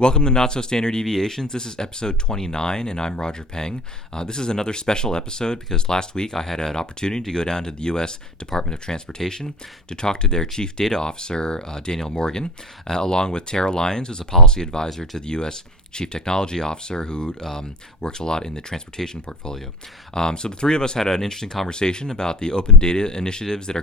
Welcome to Not So Standard Deviations. This is episode 29, and I'm Roger Peng. Uh, this is another special episode because last week I had an opportunity to go down to the U.S. Department of Transportation to talk to their Chief Data Officer, uh, Daniel Morgan, uh, along with Terah Lyons, who's a policy advisor to the U.S chief technology officer who um, works a lot in the transportation portfolio. Um, so the three of us had an interesting conversation about the open data initiatives that are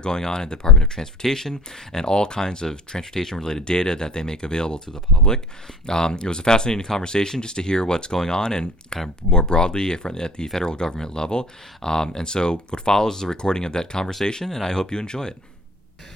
going on in the Department of Transportation and all kinds of transportation related data that they make available to the public. Um, it was a fascinating conversation just to hear what's going on and kind of more broadly at the federal government level. Um, and so what follows is a recording of that conversation, and I hope you enjoy it.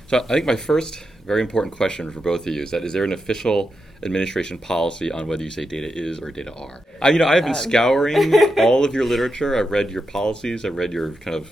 So I think my first very important question for both of you is that is there an official administration policy on whether you say data is or data are. I, you know, I've been um. scouring all of your literature. I've read your policies. I've read your kind of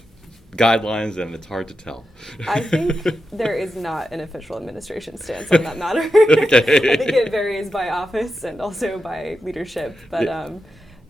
guidelines, and it's hard to tell. I think there is not an official administration stance on that matter. okay. I think it varies by office and also by leadership, but. Yeah. Um,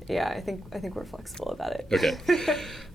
yeah, I think I think we're flexible about it. Okay.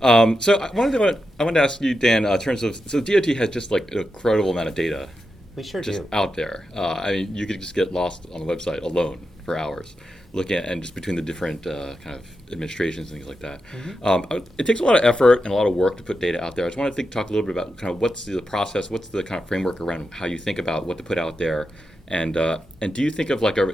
Um, so I wanted to I wanted to ask you, Dan, uh, in terms of so DOT has just like an incredible amount of data we sure just do. out there. Uh, I mean, you could just get lost on the website alone for hours, looking at and just between the different uh, kind of administrations and things like that. Mm-hmm. Um, it takes a lot of effort and a lot of work to put data out there. I just want to think, talk a little bit about kind of what's the process, what's the kind of framework around how you think about what to put out there, and uh, and do you think of like a,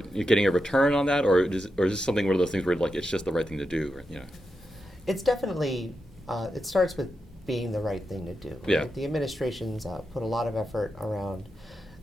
getting a return on that, or is, or is this something one of those things where like it's just the right thing to do, or, you know? It's definitely uh, it starts with being the right thing to do. Right? Yeah. The administrations uh, put a lot of effort around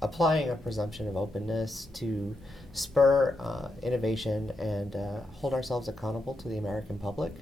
applying a presumption of openness to spur uh, innovation and uh, hold ourselves accountable to the American public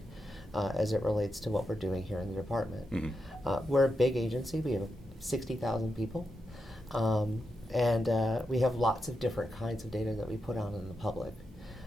uh, as it relates to what we're doing here in the department. Mm-hmm. Uh, we're a big agency, we have 60,000 people. Um, and uh, we have lots of different kinds of data that we put out in the public.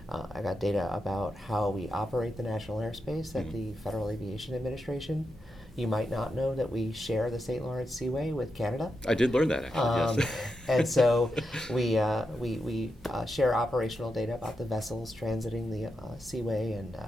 Uh, I got data about how we operate the national airspace at mm-hmm. the Federal Aviation Administration. You might not know that we share the St. Lawrence Seaway with Canada. I did learn that actually. Um, yes. and so we uh, we we uh, share operational data about the vessels transiting the uh, seaway and uh,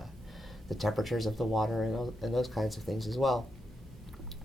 the temperatures of the water and those, and those kinds of things as well.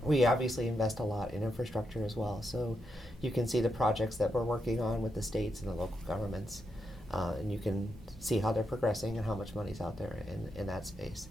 We obviously invest a lot in infrastructure as well. So you can see the projects that we're working on with the states and the local governments, uh, and you can see how they're progressing and how much money's out there in, in that space.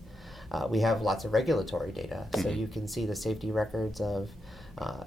Uh, we have lots of regulatory data, so mm-hmm. you can see the safety records of uh,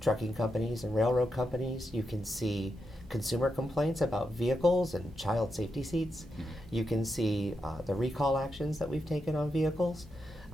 trucking companies and railroad companies. You can see consumer complaints about vehicles and child safety seats. Mm-hmm. You can see uh, the recall actions that we've taken on vehicles.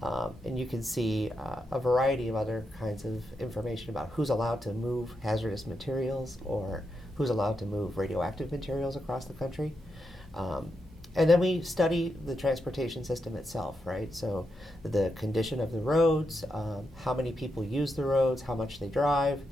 Um, and you can see uh, a variety of other kinds of information about who's allowed to move hazardous materials or who's allowed to move radioactive materials across the country. Um, and then we study the transportation system itself, right? So the condition of the roads, um, how many people use the roads, how much they drive,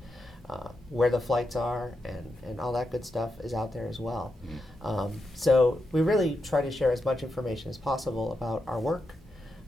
uh, where the flights are, and, and all that good stuff is out there as well. Mm-hmm. Um, so we really try to share as much information as possible about our work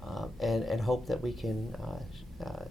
uh, and, and hope that we can uh, uh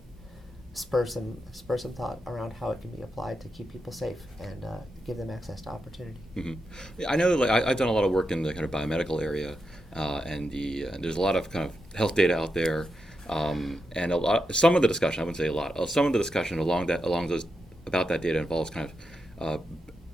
spur some spur some thought around how it can be applied to keep people safe and uh, give them access to opportunity. Mm-hmm. I know, like I, have done a lot of work in the kind of biomedical area, uh, and the uh, there's a lot of kind of health data out there, um, and a lot some of the discussion I wouldn't say a lot, uh, some of the discussion along that along those about that data involves kind of. Uh,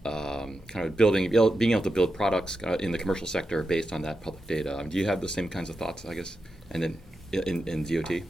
um, kind of building, being able to build products uh, in the commercial sector based on that public data. Um, do you have the same kinds of thoughts, I guess, and then in, in DOT?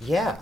Yeah,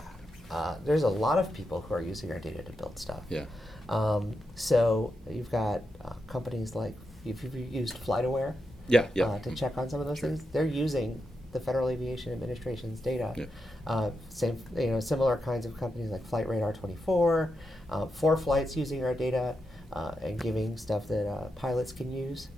uh, there's a lot of people who are using our data to build stuff. Yeah. Um, so you've got uh, companies like if you've used FlightAware. Yeah, yeah. Uh, to check on some of those sure. things, they're using the Federal Aviation Administration's data. Yeah. Uh, same, you know, similar kinds of companies like Flight Radar 24, uh, ForeFlight's using our data uh, and giving stuff that uh, pilots can use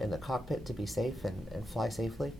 in the cockpit to be safe and, and fly safely.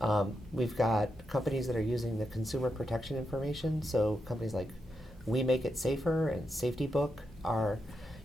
Um, we've got companies that are using the consumer protection information. So companies like We Make It Safer and Safety Book are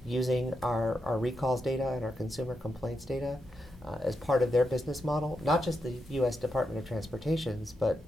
using our, our recalls data and our consumer complaints data uh, as part of their business model, not just the U.S. Department of Transportation's, but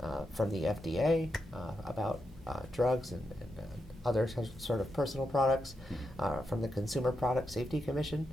uh, from the FDA uh, about uh, drugs and, and uh, other sort of personal products, uh, from the Consumer Product Safety Commission.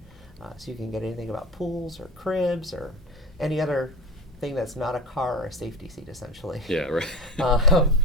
so you can get anything about pools or cribs or any other thing that's not a car or a safety seat, essentially. Yeah, right. um,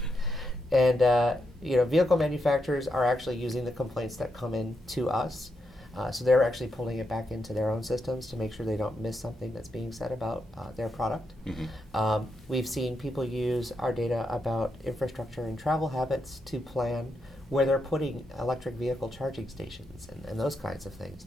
and uh, you know, vehicle manufacturers are actually using the complaints that come in to us Uh, so they're actually pulling it back into their own systems to make sure they don't miss something that's being said about uh, their product. Mm-hmm. Um, we've seen people use our data about infrastructure and travel habits to plan where they're putting electric vehicle charging stations and, and those kinds of things.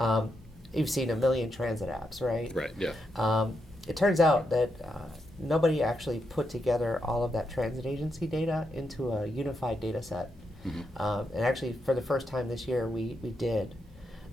Um, you've seen a million transit apps, right? Right, yeah. Um, it turns out that uh, nobody actually put together all of that transit agency data into a unified data set. Mm-hmm. Um, and actually, for the first time this year, we, we did.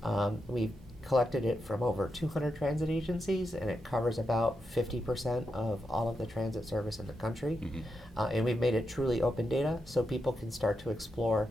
Um, we collected it from over 200 transit agencies, and it covers about 50% of all of the transit service in the country. Mm-hmm. Uh, and we've made it truly open data so people can start to explore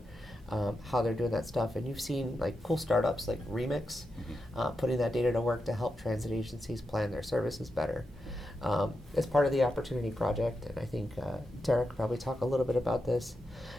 um, how they're doing that stuff. And you've seen like cool startups like Remix mm-hmm. uh, putting that data to work to help transit agencies plan their services better. Um, as part of the Opportunity Project, and I think uh, Terah could probably talk a little bit about this.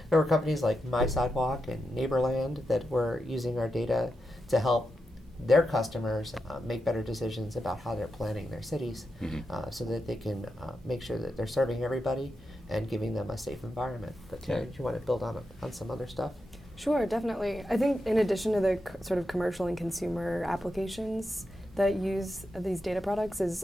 There were companies like My Sidewalk and Neighborland that were using our data to help their customers uh, make better decisions about how they're planning their cities mm-hmm. uh, so that they can uh, make sure that they're serving everybody and giving them a safe environment. But yeah. do you want to build on, on some other stuff? Sure, definitely. I think in addition to the c- sort of commercial and consumer applications that use these data products is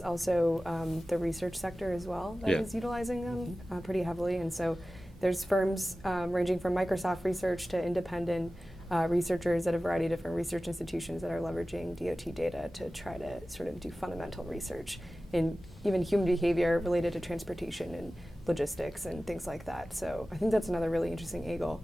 also um, the research sector as well that yeah. is utilizing them mm-hmm. uh, pretty heavily. And so there's firms um, ranging from Microsoft Research to independent uh, researchers at a variety of different research institutions that are leveraging DOT data to try to sort of do fundamental research in even human behavior related to transportation and logistics and things like that. So I think that's another really interesting angle.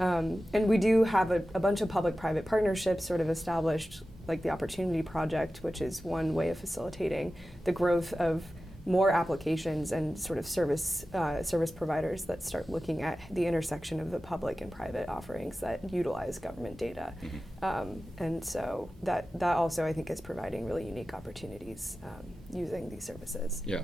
Um, and we do have a, a bunch of public-private partnerships sort of established, like the Opportunity Project, which is one way of facilitating the growth of more applications and sort of service uh, service providers that start looking at the intersection of the public and private offerings that utilize government data, mm-hmm. um, and so that that also I think is providing really unique opportunities um, using these services. Yeah,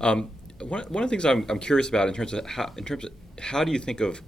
um, one, one of the things I'm, I'm curious about in terms of how in terms of how do you think of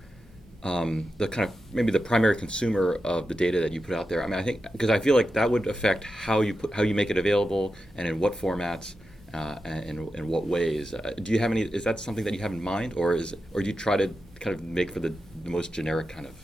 um, the kind of maybe the primary consumer of the data that you put out there. I mean, I think because I feel like that would affect how you put how you make it available and in what formats uh, and in what ways? Uh, do you have any? Is that something that you have in mind, or is or do you try to kind of make for the, the most generic kind of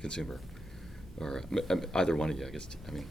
consumer, or um, either one of you? I guess. I mean.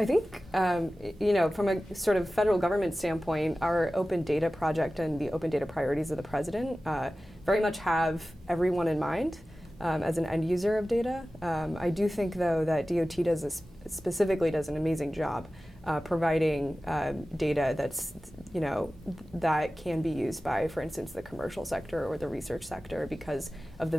I think, um, you know, from a sort of federal government standpoint, our open data project and the open data priorities of the president uh, very much have everyone in mind um, as an end user of data. Um, I do think, though, that DOT does this, specifically does an amazing job uh, providing um, data that's you know that can be used by, for instance, the commercial sector or the research sector because of the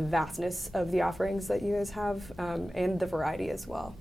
vastness of the offerings that you guys have um, and the variety as well.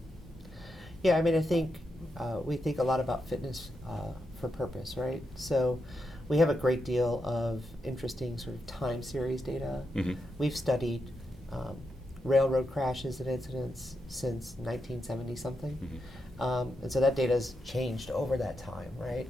Yeah, I mean, I think uh, we think a lot about fitness uh, for purpose, right? So we have a great deal of interesting sort of time series data. Mm-hmm. We've studied um, railroad crashes and incidents since 1970 something. Mm-hmm. Um, and so that data has changed over that time, right?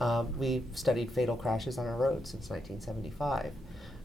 Um, we've studied fatal crashes on our roads since 1975.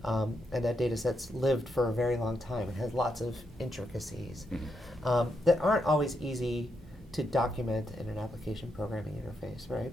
Um, and that data set's lived for a very long time. It has lots of intricacies mm-hmm. Um, that aren't always easy to document in an application programming interface, right?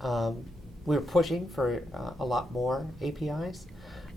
Um, we're pushing for uh, a lot more APIs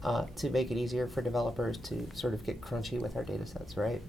uh, to make it easier for developers to sort of get crunchy with our data sets, right?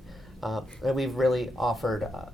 Uh, and we've really offered uh,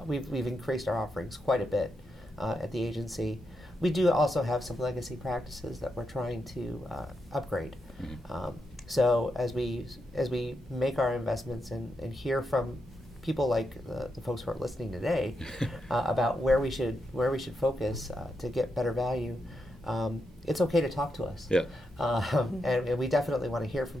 we've, we've increased our offerings quite a bit uh, at the agency. We do also have some legacy practices that we're trying to uh, upgrade. Mm-hmm. Um, so as we as we make our investments and, and hear from people like the, the folks who are listening today uh, about where we should where we should focus uh, to get better value, um, it's okay to talk to us. Yeah. Um, and, and, we definitely want to hear from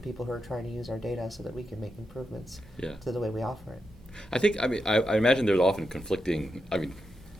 people who are trying to use our data so that we can make improvements yeah. to the way we offer it. I think I mean I, I, imagine there's often conflicting. I mean,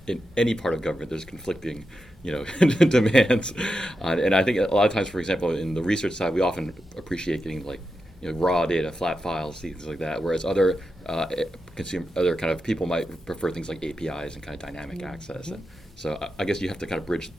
in any part of government, there's conflicting, you know, demands, uh, and I think a lot of times, for example, in the research side, we often appreciate getting like you know raw data, flat files, things like that. Whereas other uh, eh, consumer, other kind of people might prefer things like APIs and kind of dynamic mm-hmm. access. And so I, I guess you have to kind of bridge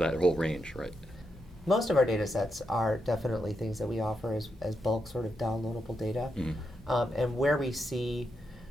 that whole range, right? Most of our data sets are definitely things that we offer as, as bulk sort of downloadable data. Mm-hmm. Um, and where we see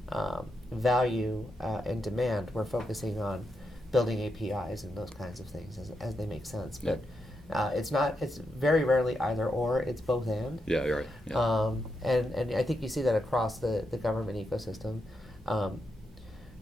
um, value uh, and demand, we're focusing on building APIs and those kinds of things as, as they make sense. But uh, it's not. It's very rarely either or. It's both and. Yeah, you're right. Yeah. Um, and and I think you see that across the the government ecosystem. Um,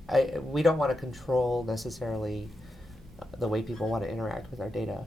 I, we don't want to control necessarily the way people want to interact with our data.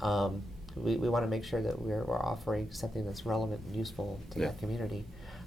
Um, we, we want to make sure that we're, we're offering something that's relevant and useful to Yeah. that community.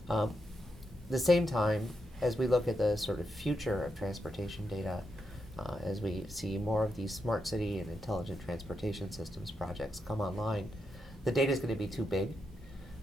Um, the same time, as we look at the sort of future of transportation data, uh, as we see more of these smart city and intelligent transportation systems projects come online, the data is going to be too big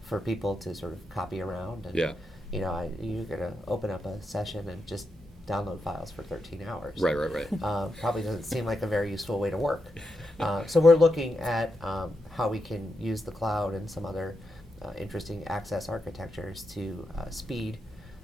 for people to sort of copy around. And, Yeah. You know, I, you're going to open up a session and just download files for 13 hours. Right, right, right. Uh, probably doesn't seem like a very useful way to work. Uh, so we're looking at um, how we can use the cloud and some other uh, interesting access architectures to uh, speed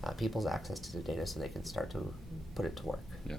uh, people's access to the data so they can start to put it to work. Yeah.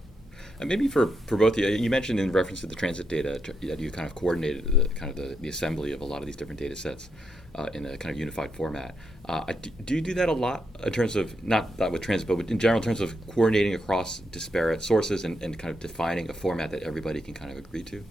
And maybe for, for both of you, you mentioned in reference to the transit data that you kind of coordinated the, kind of the, the assembly of a lot of these different data sets uh, in a kind of unified format. Uh, do, you do that a lot in terms of, not, not with transit, but in general, in terms of coordinating across disparate sources and, and kind of defining a format that everybody can kind of agree to?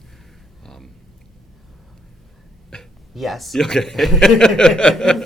Yes. okay.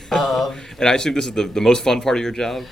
Um, and I assume this is the, the most fun part of your job?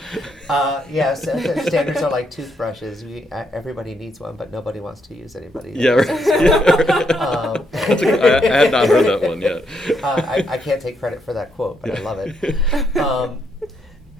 Uh, yes, standards are like toothbrushes. We, everybody needs one, but nobody wants to use anybody. Yeah, right. Yeah, right. Um, a- I, I had not heard that one yet. uh, I, I can't take credit for that quote, but I love it. Um,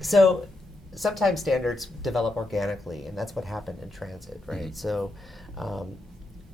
so sometimes standards develop organically, and that's what happened in transit, right? Mhm. So um,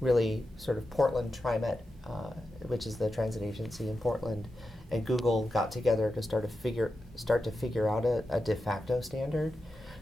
really, sort of Portland TriMet, uh, which is the transit agency in Portland, and Google got together to start to figure start to figure out a, a de facto standard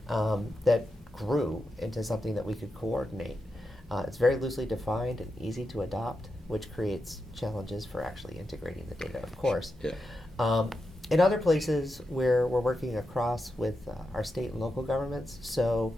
um, that grew into something that we could coordinate. Uh, it's very loosely defined and easy to adopt, which creates challenges for actually integrating the data, of course. Yeah. Um, in other places where we're working across with uh, our state and local governments, so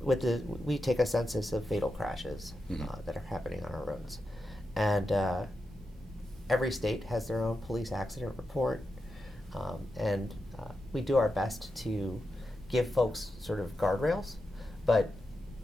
with the we take a census of fatal crashes Mhm. uh, that are happening on our roads, and uh, every state has their own police accident report, um, and uh, we do our best to give folks sort of guardrails, but.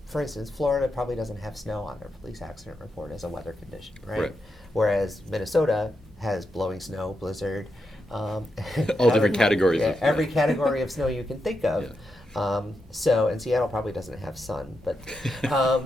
For instance, Florida probably doesn't have snow on their police accident report as a weather condition, right? Right. Whereas Minnesota has blowing snow, blizzard, um, All different categories yeah, of- every category of snow you can think of. Yeah. Um, so, and Seattle probably doesn't have sun, but um,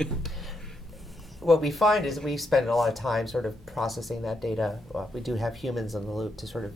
what we find is we spend a lot of time sort of processing that data. Well, we do have humans in the loop to sort of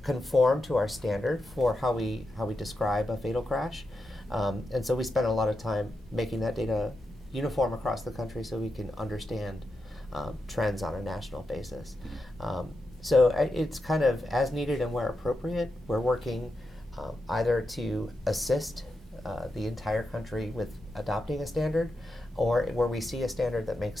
conform to our standard for how we how we describe a fatal crash, um, and so we spend a lot of time making that data uniform across the country so we can understand um, trends on a national basis. Um, so it's kind of as needed and where appropriate. We're working um, either to assist uh, the entire country with adopting a standard, or where we see a standard that makes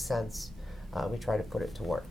sense, uh, we try to put it to work.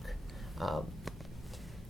Um,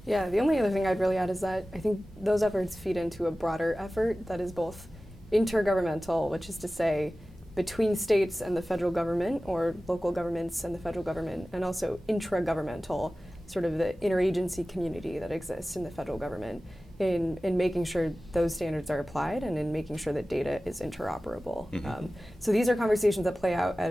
Yeah, the only other thing I'd really add is that I think those efforts feed into a broader effort that is both intergovernmental, which is to say between states and the federal government or local governments and the federal government, and also intragovernmental, sort of the interagency community that exists in the federal government in, in making sure those standards are applied and in making sure that data is interoperable. Mhm. Um, so these are conversations that play out at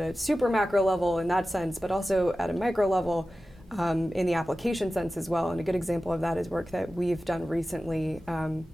a super macro level in that sense, but also at a micro level um, in the application sense as well. And a good example of that is work that we've done recently um,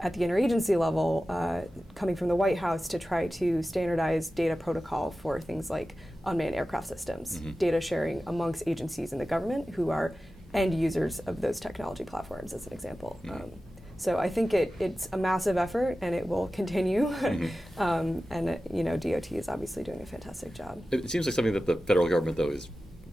at the interagency level, uh, coming from the White House to try to standardize data protocol for things like unmanned aircraft systems, Mhm. data sharing amongst agencies in the government who are end users of those technology platforms, as an example. Mhm. So I think it, it's a massive effort, and it will continue. Mhm. um, and uh, you know, DOT is obviously doing a fantastic job. It seems like something that the federal government, though, is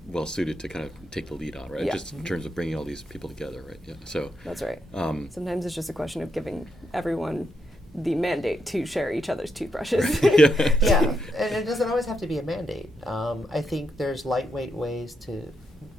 well suited to kind of take the lead on, right? Yeah. Just in terms of bringing all these people together, right? Yeah. So, That's right. um, Sometimes it's just a question of giving everyone the mandate to share each other's toothbrushes. yeah. yeah, and it doesn't always have to be a mandate. Um, I think there's lightweight ways to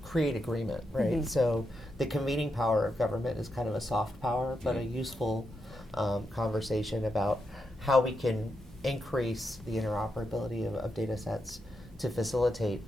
create agreement, right? Mhm. So the convening power of government is kind of a soft power, but a Mhm. useful um, conversation about how we can increase the interoperability of, of data sets to facilitate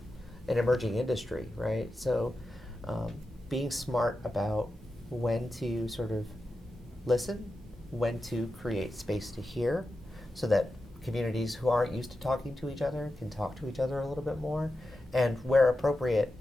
an emerging industry, right? So um, being smart about when to sort of listen, when to create space to hear, so that communities who aren't used to talking to each other can talk to each other a little bit more, and where appropriate,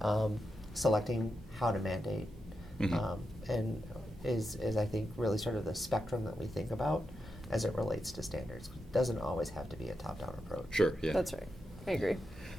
um, selecting how to mandate, Mhm. um, and is is I think really sort of the spectrum that we think about as it relates to standards. It doesn't always have to be a top-down approach. Sure. Yeah. That's right. I agree.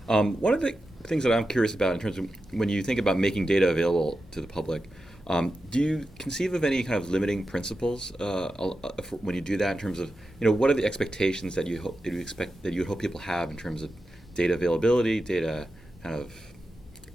Um, one of the things that I'm curious about in terms of when you think about making data available to the public, um, do you conceive of any kind of limiting principles uh, uh when you do that? In terms of you know, what are the expectations that you hope that you expect that you hope people have in terms of data availability, data kind of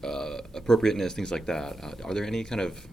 uh, appropriateness, things like that? Uh, are there any kind of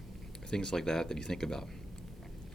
things like that that you think about?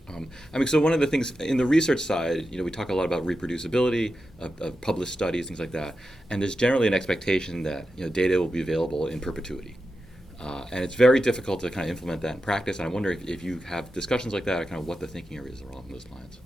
Um, I mean, so one of the things in the research side, you know, we talk a lot about reproducibility of, of, published studies, things like that, and there's generally an expectation that you know data will be available in perpetuity, uh, and it's very difficult to kind of implement that in practice. And I wonder if, if you have discussions like that, or kind of what the thinking is along those lines.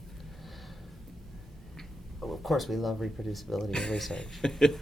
Of course, we love reproducibility in research.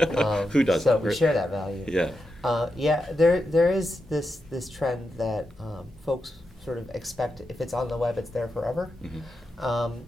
Um, Who doesn't? So we share that value. Yeah. Uh, yeah, there there is this this trend that um, folks sort of expect if it's on the web, it's there forever. Mm-hmm. Um,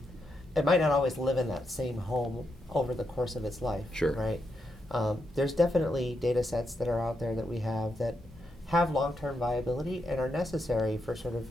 it might not always live in that same home over the course of its life. Sure. Right. Um, there's definitely data sets that are out there that we have that have long-term viability and are necessary for sort of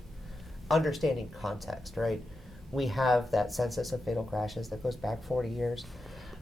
understanding context. Right. We have that census of fatal crashes that goes back 40 years.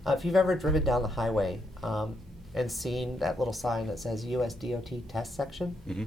Uh, if you've ever driven down the highway um, and seen that little sign that says U.S. DOT test section. Mm-hmm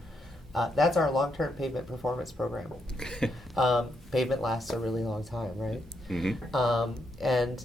uh, that's our long-term pavement performance program. um, pavement lasts a really long time, right? Mm-hmm. Um, and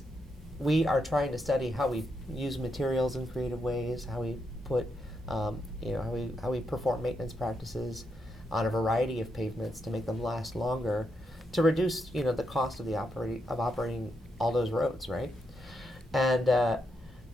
we are trying to study how we use materials in creative ways, how we put, um, you know, how we how we perform maintenance practices on a variety of pavements to make them last longer, to reduce, you know, the cost of the operating of operating all those roads, right? And uh,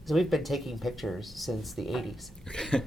so we've been taking pictures since the 80s,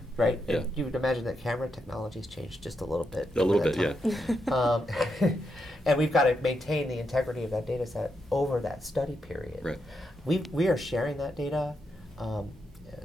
right? Yeah. You would imagine that camera technology has changed just a little bit. A little bit, yeah. um, and we've got to maintain the integrity of that data set over that study period. Right. We, we are sharing that data um,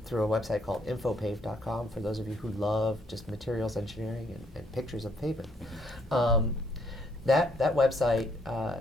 through a website called infopave.com for those of you who love just materials engineering and, and pictures of pavement. Mm-hmm. Um, that, that website uh,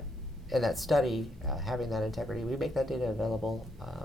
and that study, uh, having that integrity, we make that data available. Uh,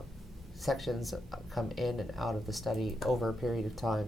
sections come in and out of the study over a period of time.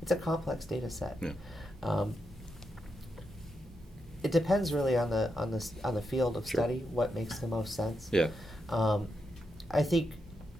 It's a complex data set. Yeah. Um, it depends really on the on the on the field of sure. study what makes the most sense. Yeah. Um, I think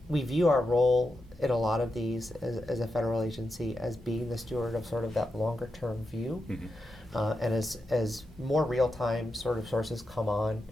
we view our role in a lot of these as, as a federal agency as being the steward of sort of that longer term view, mm-hmm. Uh, and as as more real time sort of sources come on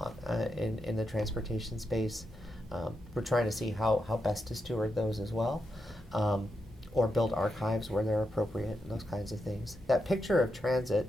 uh, uh, in in the transportation space, um, we're trying to see how, how best to steward those as well, um, or build archives where they're appropriate and those kinds of things. That picture of transit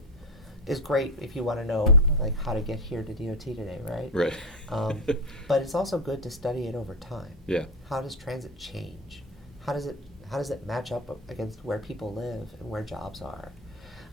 is great if you want to know like how to get here to DOT today, right? Right. um, but it's also good to study it over time. Yeah. How does transit change? How does it how does it match up against where people live and where jobs are?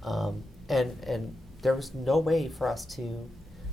Um, and and there was no way for us to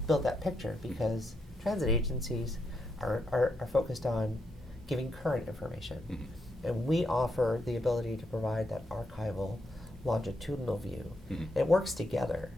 build that picture because transit agencies are, are, are focused on giving current information. Mm-hmm. And we offer the ability to provide that archival longitudinal view. Mm-hmm. It works together.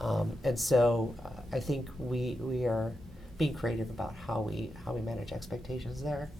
Um, and so uh, I think we, we are being creative about how we, how we manage expectations there.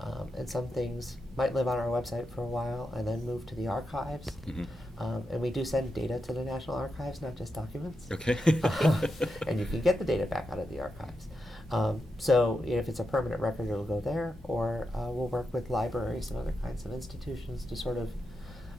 Um, and some things might live on our website for a while and then move to the archives. Mm-hmm. Um, and we do send data to the National Archives, not just documents. Okay. and you can get the data back out of the archives. Um, so if it's a permanent record, it'll go there, or uh, we'll work with libraries and other kinds of institutions to sort of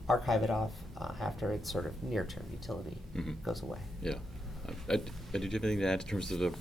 archive it off uh, after its sort of near-term utility mm-hmm. goes away. Yeah. Uh, did you have anything to add in terms of the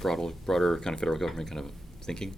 broader, broader kind of federal government kind of thinking?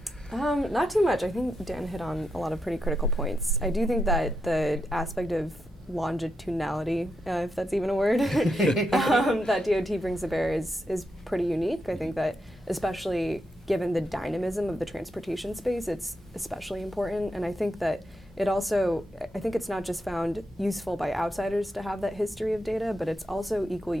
Um, not too much. I think Dan hit on a lot of pretty critical points. I do think that the aspect of longitudinality, uh, if that's even a word, um, that DOT brings to bear is is pretty unique. I think that especially given the dynamism of the transportation space, it's especially important. And I think that it also, I think it's not just found useful by outsiders to have that history of data, but it's also equally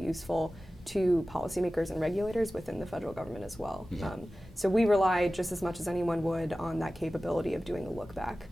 useful to policymakers and regulators within the federal government as well. Yeah. Um, so we rely just as much as anyone would on that capability of doing a look back.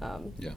Um, yeah.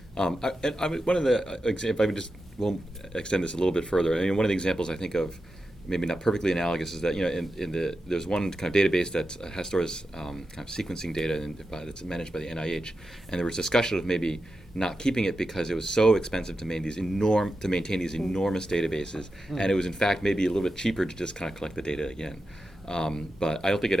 Um, I, and I mean, one of the, uh, if I would just, we'll extend this a little bit further. I mean, one of the examples I think of, maybe not perfectly analogous, is that, you know, in, in the, there's one kind of database that has stores um, kind of sequencing data in, by, that's managed by the NIH, and there was discussion of maybe not keeping it because it was so expensive to maintain these enorm to maintain these enormous databases, mm. and it was in fact maybe a little bit cheaper to just kind of collect the data again. Um, but I don't think it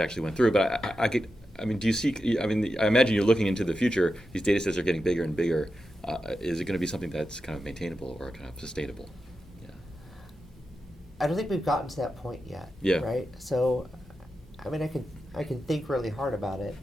actually went through. But I, I, I get. I mean, do you see? I mean, I imagine you're looking into the future. These data sets are getting bigger and bigger. Uh, is it going to be something that's kind of maintainable or kind of sustainable? Yeah. I don't think we've gotten to that point yet. Yeah. Right. So, I mean, I can I can think really hard about it.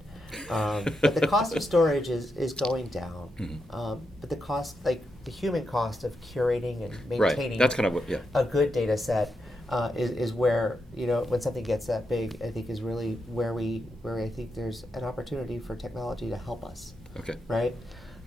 Um, but the cost of storage is, is going down. Mhm. Um, but the cost, like the human cost of curating and maintaining, Right. maintaining That's kind of what. Yeah. a good data set uh, is, is where you know when something gets that big, I think is really where we where I think there's an opportunity for technology to help us, Okay. right?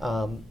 Um,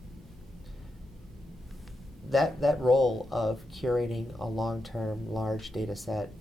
that that role of curating a long-term large data set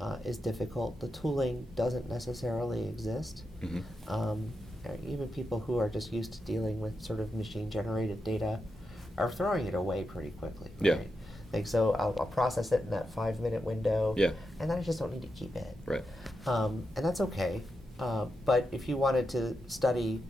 uh, is difficult. The tooling doesn't necessarily exist. hmm Um, uh, even people who are just used to dealing with sort of machine-generated data are throwing it away pretty quickly. Yeah. Right? Like so, I'll, I'll process it in that five-minute window. Yeah. And then I just don't need to keep it. Right. Um, and that's okay. Uh, but if you wanted to study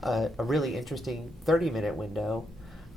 a, a really interesting 30-minute window,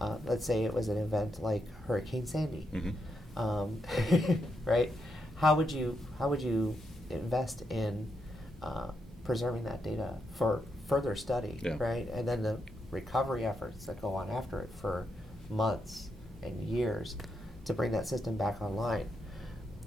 uh, let's say it was an event like Hurricane Sandy, hmm um, right? How would you how would you invest in uh, preserving that data for further study, Yeah. right? And then the recovery efforts that go on after it for months and years to bring that system back online.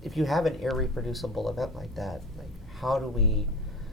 If you have an irreproducible event like that, like how do we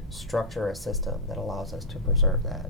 structure a system that allows us to preserve that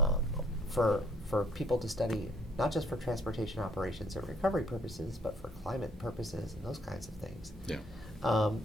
um, for for people to study not just for transportation operations and recovery purposes, but for climate purposes and those kinds of things. Yeah. Um,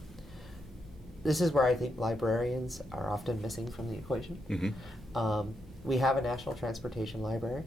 this is where I think librarians are often missing from the equation. hmm Um, we have a national transportation library,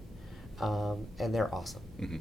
um, and they're awesome. hmm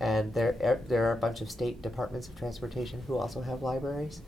And there, er, there are a bunch of state departments of transportation who also have libraries.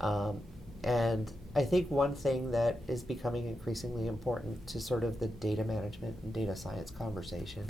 Um, and I think one thing that is becoming increasingly important to sort of the data management and data science conversation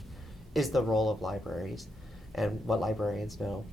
is the role of libraries and what librarians know.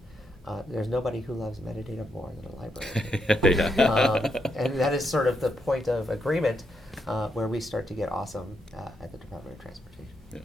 Uh, there's nobody who loves metadata more than a librarian. Yeah. um, and that is sort of the point of agreement uh, where we start to get awesome uh, at the Department of Transportation. Yeah.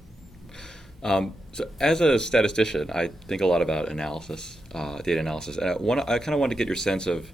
Um, so, as a statistician, I think a lot about analysis, uh, data analysis, and I, wanna, I kind of want to get your sense of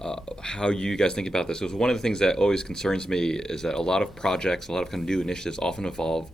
uh, how you guys think about this. Because one of the things that always concerns me is that a lot of projects, a lot of kind of new initiatives, often involve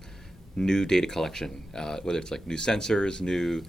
new data collection, uh, whether it's like new sensors, new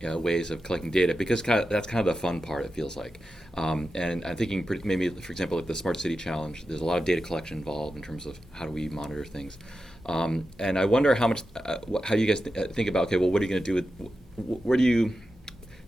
you know, ways of collecting data, because kind of, that's kind of the fun part. It feels like, um, and I'm thinking maybe, for example, like the Smart City Challenge. There's a lot of data collection involved in terms of how do we monitor things, um, and I wonder how much, uh, how you guys th- uh, think about. Okay, well, what are you going to do with? wh- Where do you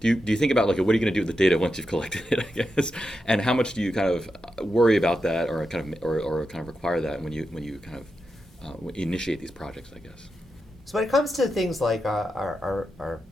do you, do you think about like what are you going to do with the data once you've collected it? I guess, and how much do you kind of uh, worry about that, or kind of, or, or kind of require that when you when you kind of uh, initiate these projects? I guess. So when it comes to things like uh, our, our, our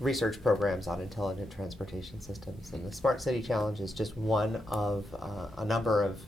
research programs on intelligent transportation systems, and the Smart City Challenge is just one of uh, a number of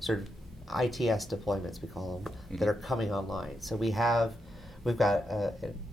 sort of ITS deployments, we call them, that Mhm. are coming online. So we have, we've got a,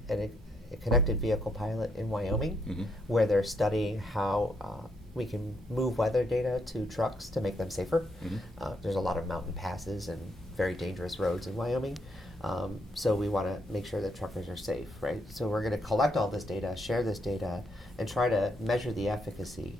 a, a connected vehicle pilot in Wyoming, Mhm. where they're studying how uh, we can move weather data to trucks to make them safer. Mhm. Uh, there's a lot of mountain passes and very dangerous roads in Wyoming. Um, so we want to make sure that truckers are safe, right? So we're going to collect all this data, share this data, and try to measure the efficacy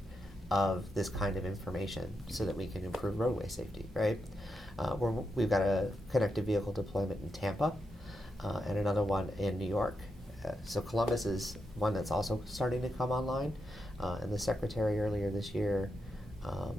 of this kind of information so that we can improve roadway safety, right? Uh, we're, we've got a connected vehicle deployment in Tampa uh, and another one in New York. Uh, so Columbus is one that's also starting to come online. Uh, and the secretary earlier this year um,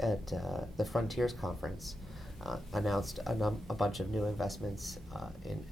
at uh, the Frontiers Conference uh, announced a, num- a bunch of new investments uh, in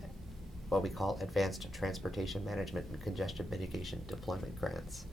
what we call advanced transportation management and congestion mitigation deployment grants.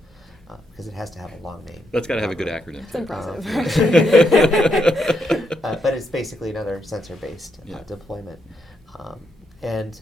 Because it has to have a long name. That's got to have a good acronym. It's too. impressive. uh, but it's basically another sensor-based Yeah. uh, deployment, um, and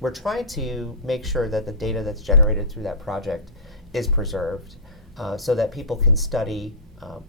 we're trying to make sure that the data that's generated through that project is preserved, uh, so that people can study um,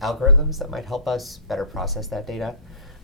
algorithms that might help us better process that data,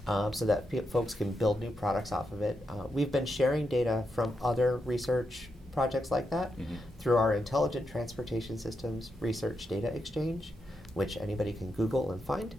um, so that pe- folks can build new products off of it. Uh, we've been sharing data from other research projects like that Mhm. through our Intelligent Transportation Systems Research Data Exchange, which anybody can Google and find.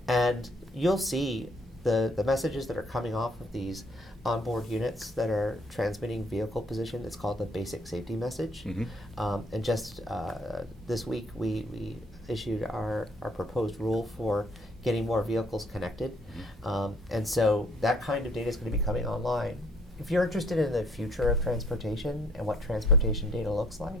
And you'll see the, the messages that are coming off of these onboard units that are transmitting vehicle position. It's called the basic safety message. Mhm. Um, and just uh, this week, we, we issued our, our proposed rule for getting more vehicles connected. Mm-hmm. Um, and so that kind of data is going to be coming online. If you're interested in the future of transportation and what transportation data looks like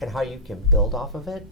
and how you can build off of it,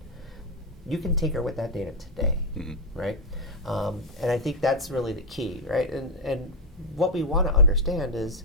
you can tinker with that data today, mm-hmm. right? Um, and I think that's really the key, right? And, and what we want to understand is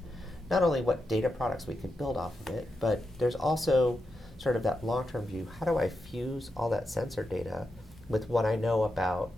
not only what data products we can build off of it, but there's also sort of that long term view. How do I fuse all that sensor data with what I know about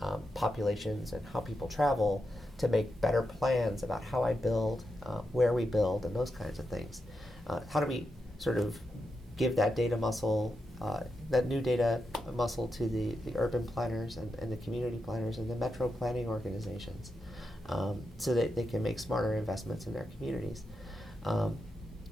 um, populations and how people travel to make better plans about how I build, uh, where we build, and those kinds of things? Uh, how do we sort of give that data muscle uh, that new data muscle to the, the urban planners and, and the community planners and the metro planning organizations um, so that they can make smarter investments in their communities. Um,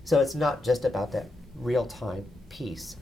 so it's not just about that real time piece.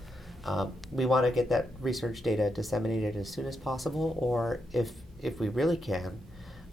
Um, we want to get that research data disseminated as soon as possible, or if, if we really can,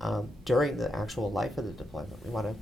um, during the actual life of the deployment. We want to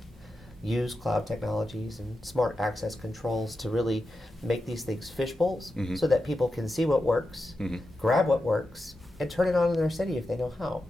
use cloud technologies and smart access controls to really make these things fish bowls mm-hmm. so that people can see what works, mm-hmm. grab what works, and turn it on in their city if they know how.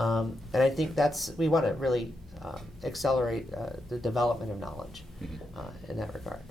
Um, and I think that's, we want to really um, accelerate uh, the development of knowledge mm-hmm. uh, in that regard.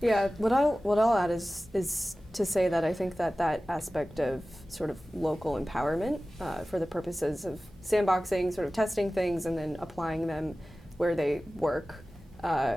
Yeah, what I'll what I'll add is is to say that I think that that aspect of sort of local empowerment uh, for the purposes of sandboxing, sort of testing things, and then applying them where they work uh,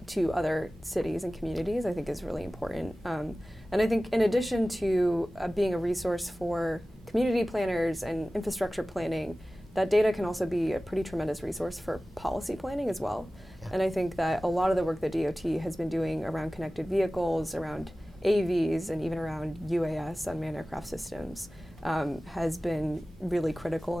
to other cities and communities, I think is really important. Um, and I think in addition to uh, being a resource for community planners and infrastructure planning, that data can also be a pretty tremendous resource for policy planning as well. And I think that a lot of the work that DOT has been doing around connected vehicles, around AVs, and even around UAS, unmanned aircraft systems, um, has been really critical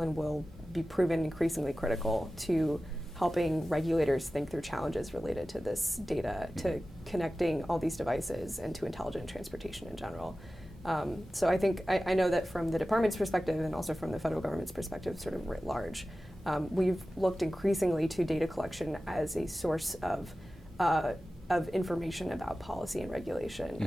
and will be proven increasingly critical to helping regulators think through challenges related to this data, to mm-hmm. connecting all these devices, and to intelligent transportation in general. Um, so I think I, I, know that from the department's perspective and also from the federal government's perspective, sort of writ large, um, we've looked increasingly to data collection as a source of uh, of information about policy and regulation, mm-hmm.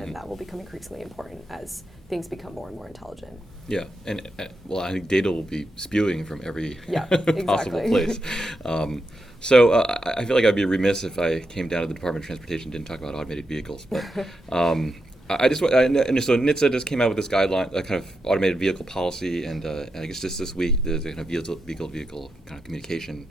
and that will become increasingly important as things become more and more intelligent. Yeah, and uh, well, I think data will be spewing from every yeah, possible place. Um, so uh, I feel like I'd be remiss if I came down to the Department of Transportation and didn't talk about automated vehicles. But um, I just and so NHTSA just came out with this guideline, a kind of automated vehicle policy, and, uh, and I guess just this week the, kind of vehicle vehicle vehicle kind of communication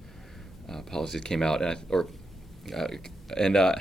uh, policies came out, and I, or uh, and uh,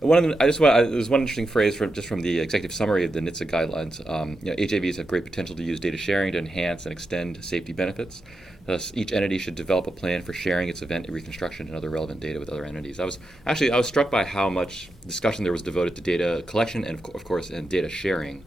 one of the, I just want, there's one interesting phrase from just from the executive summary of the NHTSA guidelines. Um, you know, HAVs have great potential to use data sharing to enhance and extend safety benefits. Thus, each entity should develop a plan for sharing its event reconstruction and other relevant data with other entities. I was actually I was struck by how much discussion there was devoted to data collection and of course and data sharing.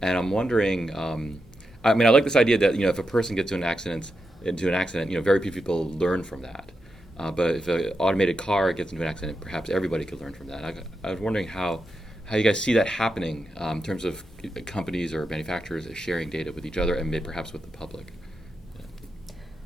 And I'm wondering. Um, I mean, I like this idea that you know if a person gets into an accident, into an accident, you know, very few people learn from that. Uh, but if an automated car gets into an accident, perhaps everybody could learn from that. I, I was wondering how, how you guys see that happening um, in terms of companies or manufacturers sharing data with each other and perhaps with the public.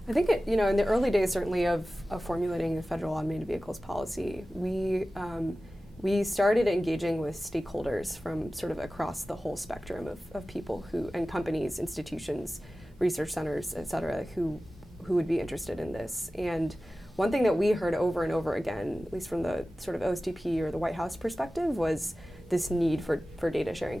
I think it, you know in the early days certainly of, of formulating the federal automated vehicles policy, we um, we started engaging with stakeholders from sort of across the whole spectrum of, of people who and companies, institutions, research centers, et cetera, who who would be interested in this. And one thing that we heard over and over again, at least from the sort of OSTP or the White House perspective, was this need for, for data sharing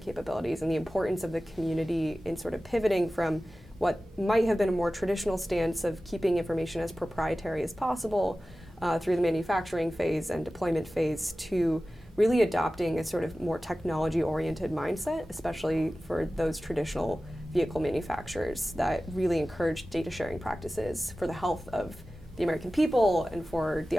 capabilities and the importance of the community in sort of pivoting from what might have been a more traditional stance of keeping information as proprietary as possible uh, through the manufacturing phase and deployment phase to really adopting a sort of more technology oriented mindset, especially for those traditional vehicle manufacturers that really encourage data sharing practices for the health of the American people and for the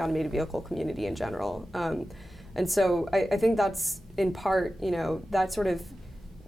automated vehicle community in general. Um, and so I, I, think that's in part, you know, that sort of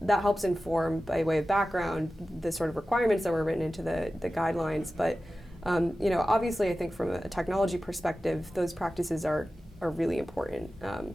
that helps inform by way of background the sort of requirements that were written into the, the guidelines. But um, you know, obviously, I think from a technology perspective, those practices are are really important. Um,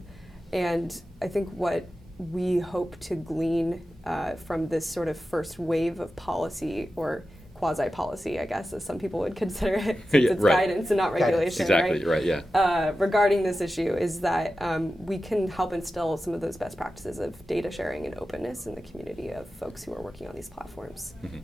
and I think what we hope to glean uh, from this sort of first wave of policy or quasi policy, I guess, as some people would consider it, since yeah, it's right. guidance and not regulation. Exactly, right, right yeah. Uh, regarding this issue, is that um, we can help instill some of those best practices of data sharing and openness in the community of folks who are working on these platforms. Mm-hmm.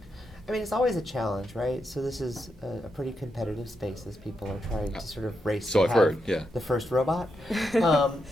I mean, it's always a challenge, right? So this is a, a pretty competitive space as people are trying to sort of race. So I've heard, yeah. The first robot, um,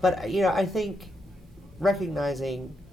but you know, I think recognizing uh,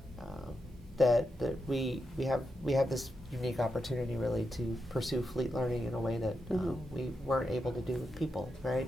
that that we we have we have this unique opportunity really to pursue fleet learning in a way that uh, mm-hmm. uh, we weren't able to do with people, right?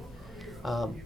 Um,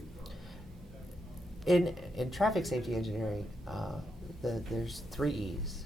in in traffic safety engineering, uh, the, there's three E's: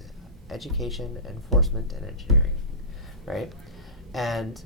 education, enforcement, and engineering right? And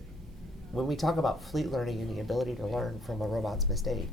when we talk about fleet learning and the ability to learn from a robot's mistake,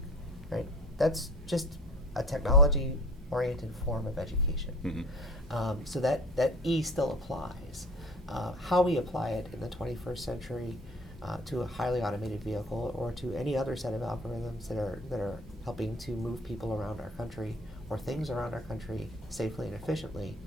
right? That's just a technology oriented form of education. Mm-hmm. Um, so that, that E still applies. Uh, how we apply it in the 21st century uh, to a highly automated vehicle or to any other set of algorithms that are, that are helping to move people around our country or things around our country safely and efficiently,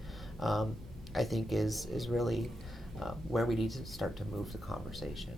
um, I think is, is really uh, where we need to start to move the conversation.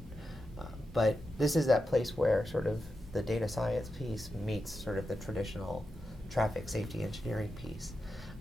Uh, but this is that place where sort of the data science piece meets sort of the traditional traffic safety engineering piece.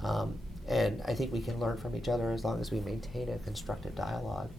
Um, and I think we can learn from each other as long as we maintain a constructive dialogue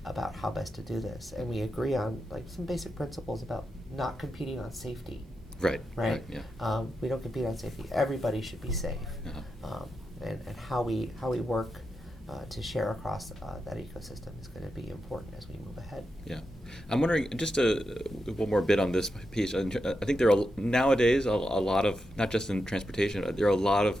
about how best to do this. And we agree on like some basic principles about not competing on safety. Right. Right. right yeah. Um, we don't compete on safety. Everybody should be safe. Uh-huh. Um, and, and how we how we work uh, to share across uh, that ecosystem is going to be important as we move ahead. Yeah, I'm wondering just a, one more bit on this piece. I think there are nowadays a, a, lot of not just in transportation, uh, there are a lot of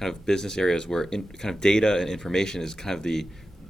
kind of business areas where in, kind of data and information is kind of the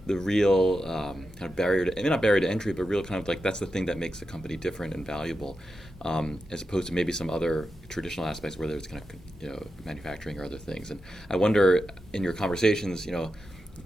the real um, kind of barrier to, not barrier to entry, but real kind of like that's the thing that makes a company different and valuable, um, as opposed to maybe some other traditional aspects where there's kind of you know manufacturing or other things. And I wonder in your conversations, you know,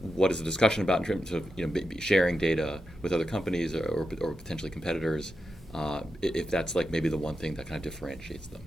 what is the discussion about in terms of you know maybe sharing data with other companies or, or, or potentially competitors, uh, if that's like maybe the one thing that kind of differentiates them.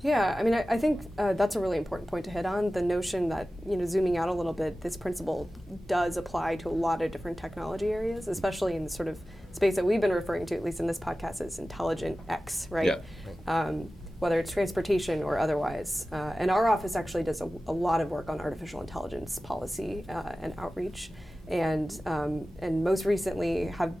Yeah, I mean, I, I think uh, that's a really important point to hit on. The notion that, you know, zooming out a little bit, this principle does apply to a lot of different technology areas, especially in the sort of space that we've been referring to, at least in this podcast, as intelligent X, right? Yeah. Um, whether it's transportation or otherwise. Uh, and our office actually does a, a, lot of work on artificial intelligence policy uh, and outreach, and um, and most recently have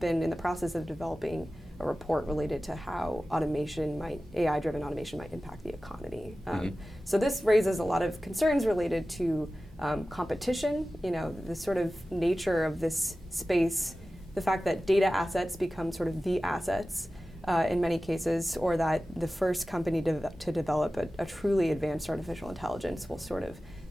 been in the process of developing a report related to how automation might AI-driven automation might impact the economy. Um, mm-hmm. So this raises a lot of concerns related to um, competition. You know, the sort of nature of this space, the fact that data assets become sort of the assets uh, in many cases, or that the first company to, to develop a, a, truly advanced artificial intelligence will sort of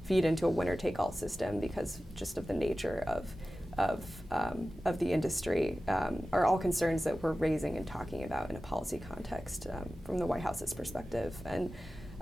feed into a winner take all system because just of the nature of, of, um, of the industry um, are all concerns that we're raising and talking about in a policy context um, from the White House's perspective. And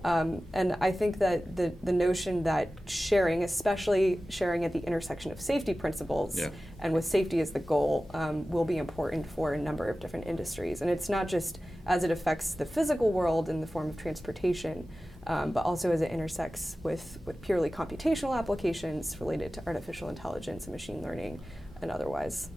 um, and I think that the, the notion that sharing, especially sharing at the intersection of safety principles, yeah. and with safety as the goal, um, will be important for a number of different industries. And it's not just as it affects the physical world in the form of transportation, um, but also as it intersects with, with purely computational applications related to artificial intelligence and machine learning and otherwise.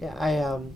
Yeah, I um,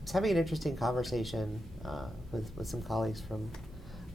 was having an interesting conversation uh, with, with some colleagues from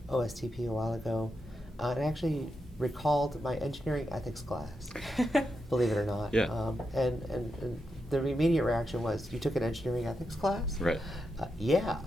OSTP a while ago, uh, and I actually recalled my engineering ethics class, believe it or not. Yeah. Um, and, and, and, the immediate reaction was, you took an engineering ethics class? Right. Uh, yeah.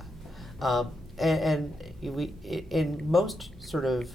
Um, and, and we, in most sort of,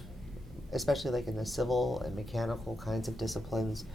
especially like in the civil and mechanical kinds of disciplines,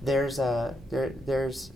there's a, there, there's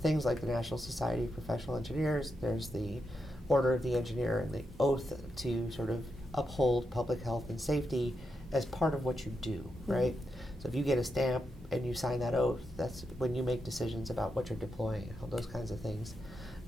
things like the National Society of Professional Engineers, there's the Order of the Engineer and the oath to sort of uphold public health and safety as part of what you do, mm-hmm. right? Mm-hmm. So if you get a stamp and you sign that oath, that's when you make decisions about what you're deploying, all those kinds of things.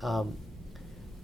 Um,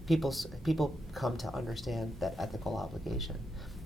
people people come to understand that ethical obligation.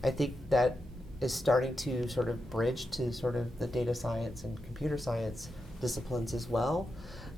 I think that is starting to sort of bridge to sort of the data science and computer science disciplines as well.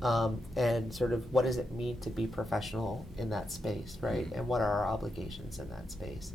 Um, and sort of what does it mean to be professional in that space, right? Mm-hmm. And what are our obligations in that space?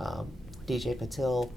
Um, DJ Patil,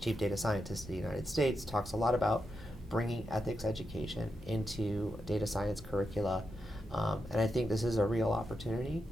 chief data scientist of the United States, talks a lot about bringing ethics education into data science curricula Um, and I think this is a real opportunity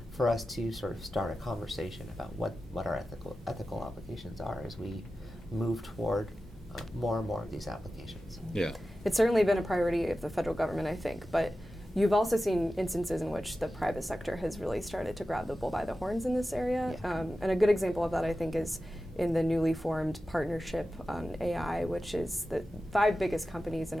for us to sort of start a conversation about what, what our ethical, ethical obligations are as we move toward uh, more and more of these applications. Yeah. It's certainly been a priority of the federal government, I think, but you've also seen instances in which the private sector has really started to grab the bull by the horns in this area. Yeah. Um, and a good example of that, I think, is in the newly formed partnership on AI, which is the five biggest companies in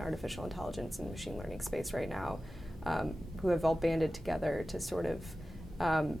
artificial intelligence and machine learning space right now, um, who have all banded together to sort of um,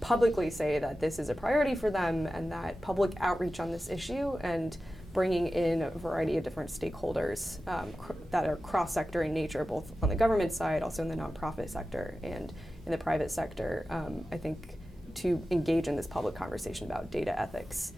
publicly say that this is a priority for them and that public outreach on this issue and bringing in a variety of different stakeholders um, cr- that are cross sector in nature, both on the government side, also in the nonprofit sector, and in the private sector. Um, I think to engage in this public conversation about data ethics,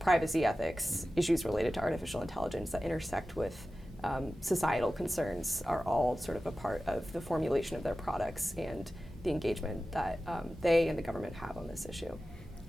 privacy ethics, issues related to artificial intelligence that intersect with um, societal concerns are all sort of a part of the formulation of their products and the engagement that um, they and the government have on this issue.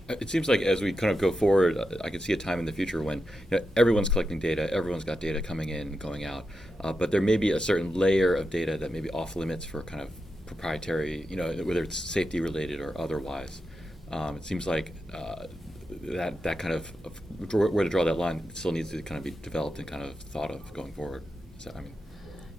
It seems like as we kind of go forward, uh, I can see a time in the future when you know, everyone's collecting data, everyone's got data coming in going out, uh, but there may be a certain layer of data that may be off limits for kind of proprietary, you know, whether it's safety related or otherwise. Um, it seems like uh, that that kind of, of where to draw that line still needs to kind of be developed and kind of thought of going forward. So I mean,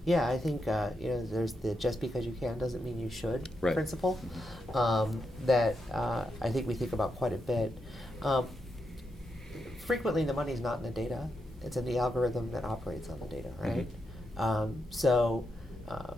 Yeah, I think uh, you know there's the just because you can doesn't mean you should Right. principle um, that uh, I think we think about quite a bit. Um, frequently, the money's not in the data; it's in the algorithm that operates on the data, right? Um, so, uh,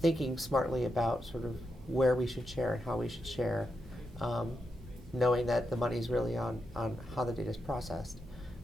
thinking smartly about sort of where we should share and how we should share, um, knowing that the money's really on on how the data is processed,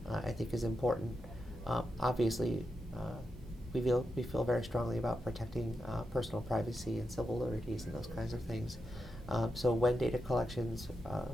uh, I think is important. Um, obviously. We feel we feel very strongly about protecting uh, personal privacy and civil liberties and those kinds of things. Um, so when data collections uh,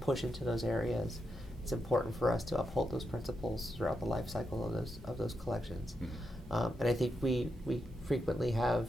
push into those areas, it's important for us to uphold those principles throughout the life cycle of those of those collections. Mhm. Um, and I think we we frequently have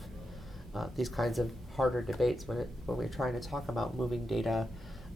uh, these kinds of harder debates when it when we're trying to talk about moving data.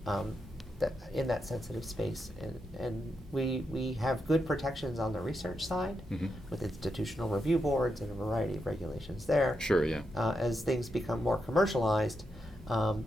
Um, that in that sensitive space, and, and we we have good protections on the research side, Mhm. with institutional review boards and a variety of regulations there. sure, yeah. Uh, as things become more commercialized, um,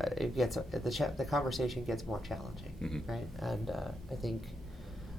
uh, it gets the cha- the conversation gets more challenging, Mhm. right? And uh, I think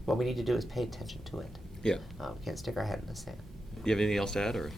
what we need to do is pay attention to it. Yeah. Um, can't stick our head in the sand. Do you have anything else to add, or?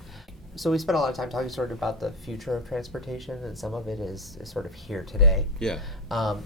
So we spent a lot of time talking sort of about the future of transportation, and some of it is, is sort of here today. Yeah. Um,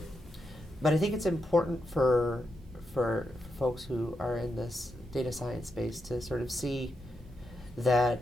but I think it's important for for folks who are in this data science space to sort of see that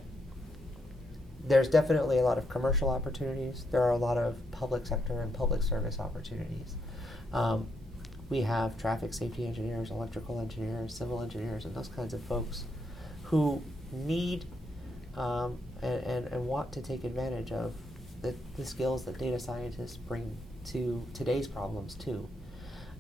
there's definitely a lot of commercial opportunities. There are a lot of public sector and public service opportunities. Um, we have traffic safety engineers, electrical engineers, civil engineers, and those kinds of folks who need um, and, and, and want to take advantage of the, the skills that data scientists bring to today's problems too.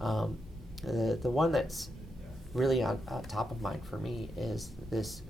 Um, the, the one that's really on uh, top of mind for me is this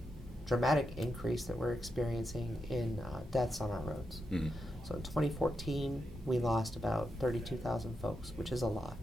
dramatic increase that we're experiencing in uh, deaths on our roads. Mhm. So in 2014, we lost about 32,000 folks, which is a lot.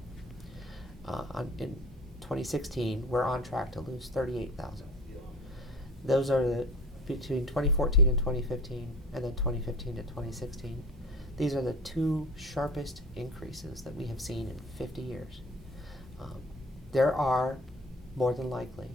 Uh, on, in 2016, we're on track to lose 38,000. Those are the between 2014 and 2015, and then 2015 to 2016. These are the two sharpest increases that we have seen in 50 years. Um, there are more than likely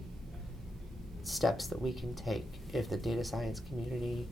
steps that we can take if the data science community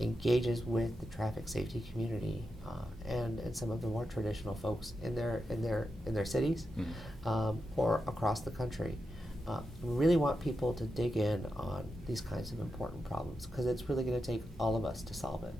engages with the traffic safety community uh, and, and some of the more traditional folks in their in their in their cities Mhm. um, or across the country. Uh, we really want people to dig in on these kinds of important problems because it's really going to take all of us to solve it.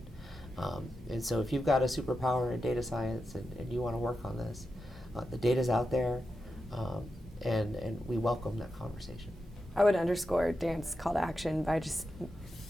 Um, and so, if you've got a superpower in data science and, and you want to work on this, uh, the data's out there, um, and and we welcome that conversation. I would underscore Dan's call to action by just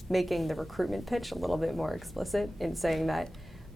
making the recruitment pitch a little bit more explicit in saying that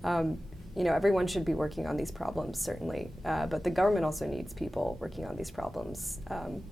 um, you know everyone should be working on these problems certainly, uh, but the government also needs people working on these problems. Um,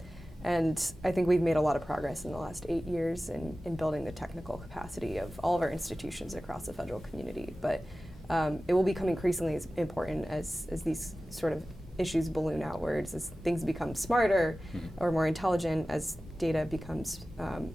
and I think we've made a lot of progress in the last eight years in, in building the technical capacity of all of our institutions across the federal community. But um, it will become increasingly as important as, as these sort of issues balloon outwards, as things become smarter Mhm. or more intelligent, as data becomes um,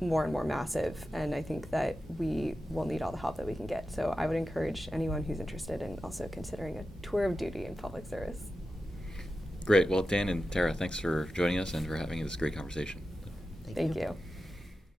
more and more massive, and I think that we will need all the help that we can get. So I would encourage anyone who's interested in also considering a tour of duty in public service. Great. Well, Dan and Terah, thanks for joining us and for having this great conversation. Thank, Thank you. you.